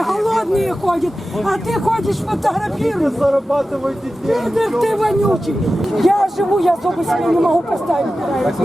Oh. Молодые ходят, а ты ходишь фотографируешь. Зарабатывайте деньги. Ты, ты вонючий. Я живу, я зубы себе не могу поставить.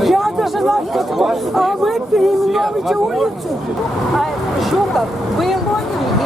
Я дожила до такого. А вы переименовываете улицы. А Жуков был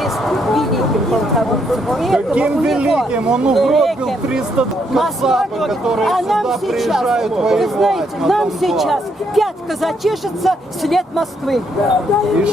есть великим полководцем. Каким великим? Он угробил великим. 300 Москва кацапов, говорит, которые а нам сюда сейчас, приезжают вы воевать. знаете, на нам сейчас пятка зачешется след Москвы.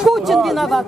Путин виноват.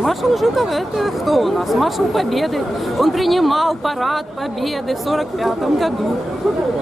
Маршал Жуков это кто у нас? Маршал Победы. Он принимал парад Победы в 45 году.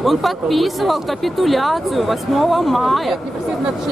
Он подписывал капитуляцию 8 мая.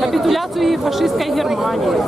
Капитуляцию фашистской Германии.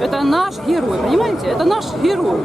Это наш герой, понимаете? Это наш герой.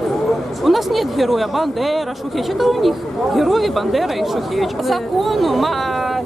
У нас нет героя Бандера, Шухевич. Это у них герои Бандера и Шухевич. По закону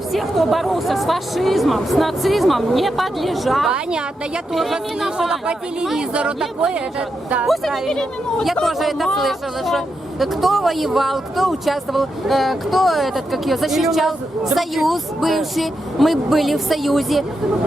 всех, кто боролся с фашизмом, с нацизмом, не подлежат. Понятно, я тоже слышала по телевизору понимаете? такое, Не это, подлежат. да, Пусть они правильно. переименуют, Я тоже это маршал. слышала, что кто воевал, кто участвовал, э, кто этот, как ее, защищал Союз бывший, мы были в Союзе,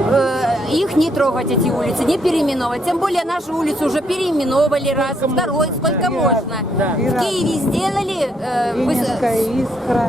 Э, их не трогать эти улицы, не переименовать, тем более нашу улицу уже переименовали раз, второй, сколько можно. В Киеве сделали э, вы-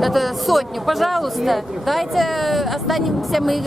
это сотню, пожалуйста, дайте останемся мы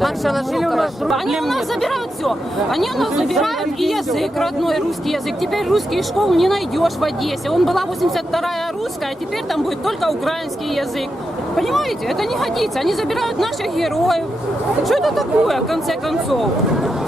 маршала Жукова. Они у нас забирают все. Они у нас забирают и язык, родной русский язык. Теперь русский школ не найдешь в Одессе. Он была 82-я русская, а теперь там будет только украинский язык. Понимаете, это не годится. Они забирают наших героев. Что это такое, в конце концов?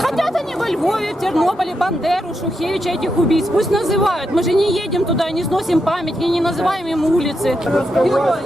Хотят они во Львове, в Тернополе, Бандеру, Шухевича, этих убийц. Пусть называют. Мы же не едем туда, не сносим память, и не называем им улицы. Герои.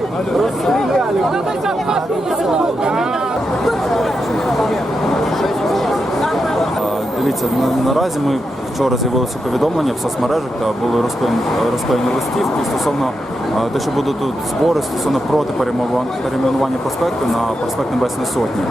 Дивіться, на- наразі ми вчора з'явилося повідомлення в соцмережах та були розклеєні, листівки стосовно а, те, що будуть тут збори стосовно проти перейменування проспекту на проспект Небесної Сотні.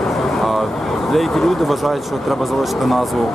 Деякі люди вважають, що треба залишити назву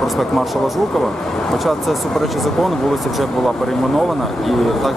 проспект маршала Жукова. Хоча це суперечить закону, вулиця вже була перейменована і так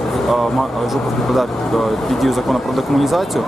Ма- Жуков підпадає е, під дію закону про декомунізацію.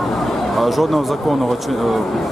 Жодного законного е,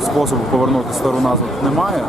способу повернути стару назву немає.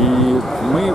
І ми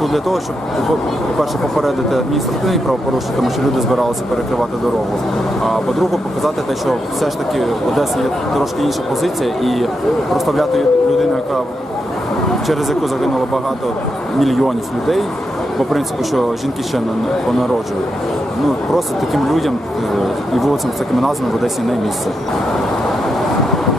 тут для того, щоб по- по-перше, попередити адміністративні правопорушення, тому що люди збиралися перекривати дорогу. А по-друге, показати те, що все ж таки в Одесі є трошки інша позиція, і проставляти людину, яка через яку загинуло багато мільйонів людей, по принципу, що жінки ще не понароджують. Ну просто таким людям е, і вулицям з такими назвами в Одесі не місце.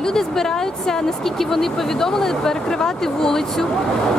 Люди збираються, наскільки вони повідомили, перекривати вулицю.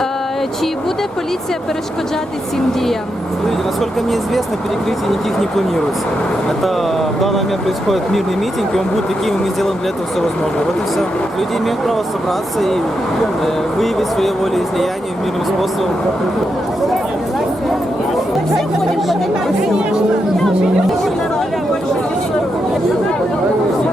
Е, Чи буде поліція перешкоджати цим діям? Смотрите, насколько мне известно, перекрытий никаких не планируется. Это в данный момент происходит мирный митинг, и он будет таким, и мы сделаем для этого все возможное. Вот и все. Люди имеют право собраться и э, выявить свое волеизлияние мирным способом.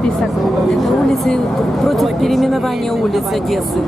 Список? Это улицы против переименования улиц Одессы.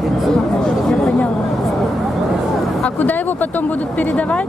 А куда его потом будут передавать?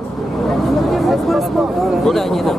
Куда они там?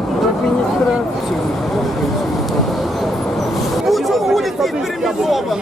Кучу улиц их переименовано.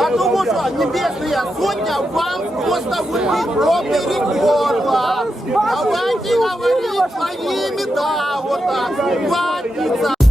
А тому що Небесная Сотня вам просто выпить про перекорла. Давайте говорить своими, да, вот так. Хватится.